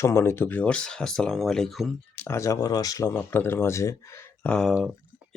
সম্মানিত ভিউয়ার্স আসসালামু আলাইকুম। আজ আবারও আসলাম আপনাদের মাঝে।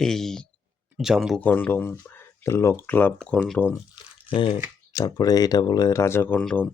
এই জাম্বু কন্ডম, লক ক্লাব কন্ডম হ্যাঁ তারপরে এটা বলে রাজা কন্ডম।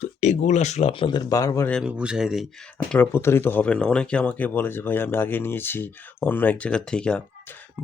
তো এগুলো আসলে আপনাদের বারবারই আমি বুঝাই দিই। আপনারা প্রতারিত হবেন না। অনেকে আমাকে বলে যে, ভাই, আমি আগে নিয়েছি, অন্য এক জায়গা থেকে।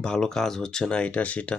ভালো কাজ হচ্ছে না, এটা, সেটা।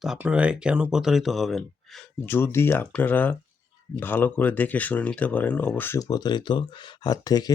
তো আপনারা কেন প্রতারিত হবেন? যদি আপনারা ভালো করে দেখে শুনে নিতে পারেন। অবশ্যই প্রতারিত হাত থেকে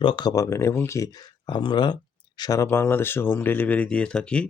রক্ষা পাবেন। এবং কি, আমরা সারা বাংলাদেশে হোম ডেলিভারি দিয়ে থাকি।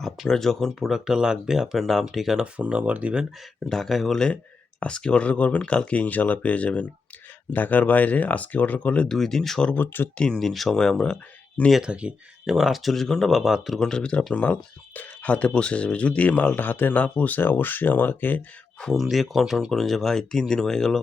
আপনার যখন প্রোডাক্টটা লাগবে, আপনার নাম, ঠিকানা ফোন নাম্বার দিবেন। ঢাকায় হলে আজকে অর্ডার করবেন, কালকে ইনশাল্লাহ পেয়ে যাবেন। ঢাকার বাইরে আজকে অর্ডার করলে দুই দিন, সর্বোচ্চ তিন দিন সময় আমরা নিয়ে থাকি। যেমন আটচল্লিশ ঘণ্টা বা বাহাত্তর ঘণ্টার ভিতরে আপনার মাল হাতে পৌঁছে যাবে। যদি মালটা হাতে না পৌঁছে অবশ্যই আমাকে ফোন দিয়ে কনফার্ম করুন যে, ভাই, তিন দিন হয়ে গেল,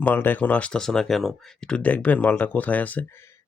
মালটা এখন আসতেছে না কেন? একটু দেখবেন মালটা কোথায় আছে?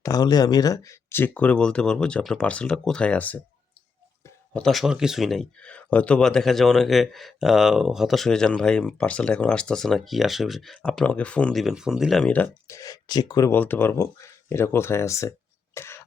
তাহলে আমি এরা চেক করে বলতে পারব যে, আপনার পার্সেলটা কোথায় আছে? হতাশ হওয়ার কিছুই নাই। হয়তো বা দেখা যায় অনেকে হতাশ হয়ে যান, ভাই পার্সেলটা এখন আসতেছে না, কি আসে? আপনি আমাকে ফোন দিবেন। ফোন দিলে আমি এটা চেক করে বলতে পারব, এটা কোথায় আছে।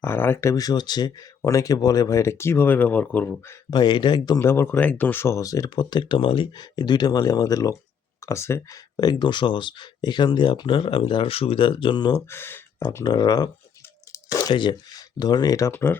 আর আরেকটা বিষয় হচ্ছে, অনেকে বলে, ভাই, এটা কীভাবে ব্যবহার করব? ভাই, এটা একদম ব্যবহার করা একদম সহজ। এর প্রত্যেকটা মালই, এই দুইটা মালই আমাদের লক আছে, একদম সহজ। এখান দিয়ে আপনার, আমি দাঁড়ার সুবিধার জন্য আপনারা, এই যে, ধরেন এটা আপনার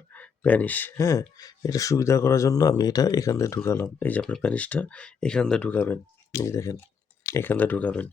প্যানিস হ্যাঁ? এটা সুবিধা করার জন্য আমি এটা এখান দিয়ে ঢুকালাম। এই যে, আপনার প্যানিসটা এখান দিয়ে ঢুকাবেন। এই দেখেন, এখান দিয়ে ঢুকাবেন।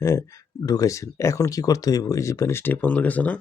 হ্যাঁ ঢুকাইছেন। এখন কি করতে হইব? এই যে প্যানিসটা এই পর্যন্ত গেছে না,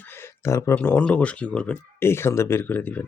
তারপর আপনি অন্ডকোষ কি করবেন? এইখান দিয়ে বের করে দিবেন।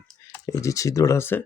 এই যে ছিদ্রটা আছে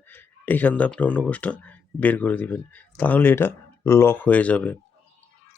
এইখান দিয়ে আপনি অন্ডকোষটা বের করে দিবেন। তাহলে এটা লক হয়ে যাবে।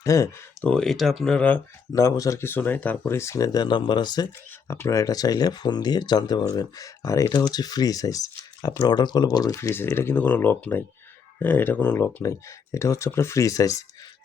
হ্যাঁ তো এটা আপনারা না বোঝার কিছু নাই। তারপরে স্ক্রিনে দেওয়া নাম্বার আছে। আপনারা এটা চাইলে ফোন দিয়ে জানতে পারবেন। আর এটা হচ্ছে ফ্রি সাইজ আপনার অর্ডার করলে বলবেন ফ্রি সাইজ এটা কিন্তু কোনো লক নাই। হ্যাঁ এটা কোনো লক নাই। এটা হচ্ছে আপনার ফ্রি সাইজ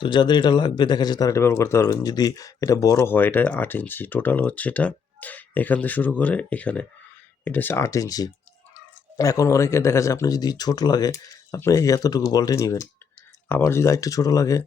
তো যাদের এটা লাগবে, দেখা যায় তারা এটা ব্যবহার করতে পারবেন। যদি এটা বড় হয়, এটা আট ইঞ্চি। টোটাল হচ্ছে এটা এখান থেকে শুরু করে এখানে। এটা হচ্ছে আট ইঞ্চি। এখন অনেকে দেখা যায়, আপনি যদি ছোট লাগে, আপনি এই এতটুকু বলটে নেবেন। আবার যদি একটু ছোট লাগে,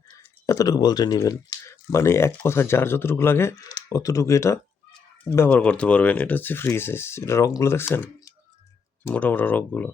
এতটুকু বলটা নেবেন। মানে এক কথা, যার যতটুকু লাগে, অতটুকু এটা ব্যবহার করতে পারবেন। এটা হচ্ছে ফ্রি সাইজ এটা রকগুলো দেখছেন? মোটা মোটা রকগুলো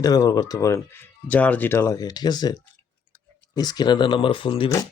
এটা ব্যবহার করতে পারেন। যার যেটা লাগে, ঠিক আছে? স্ক্রিনে দেওয়া নাম্বার ফোন দিবেন।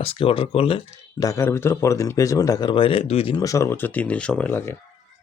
আজকে অর্ডার করলে ঢাকার ভিতরে পরের দিন পেয়ে যাবেন। ঢাকার বাইরে দুই দিন বা সর্বোচ্চ তিন দিন সময় লাগে।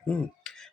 হুম?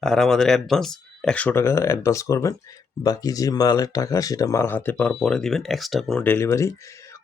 আর আমাদের অ্যাডভান্স একশো টাকা অ্যাডভান্স করবেন। বাকি যে মালের টাকা, সেটা মাল হাতে পাওয়ার পরে দিবেন। এক্সট্রা কোনো ডেলিভারি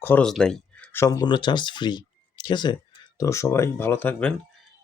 খরচ নাই। সম্পূর্ণ চার্জ ফ্রি ঠিক আছে? তো সবাই ভালো থাকবেন।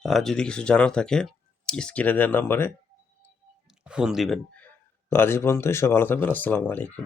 আর যদি কিছু জানার থাকে, স্ক্রিনে দেওয়ার নাম্বারে ফোন দিবেন। তো আজ পর্যন্তই সব ভালো থাকবেন। আসসালামু আলাইকুম।